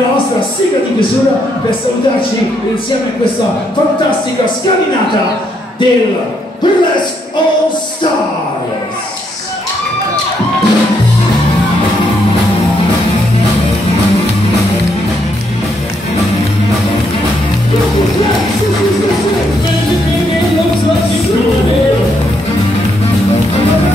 nostra sigla di chiusura per salutarci insieme a questa fantastica scalinata del Burlesque All Stars.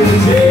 Grazie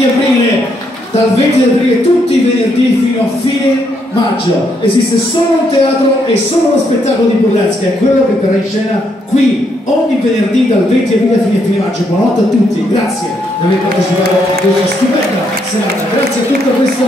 di aprile. Dal 20 di aprile tutti i venerdì fino a fine maggio. Esiste solo un teatro e solo uno spettacolo di burlesque, è quello che verrà in scena qui ogni venerdì dal 20 aprile fino a fine maggio. Buonanotte a tutti, grazie di aver partecipato a questa stupenda serata. Grazie a tutto questo,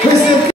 queste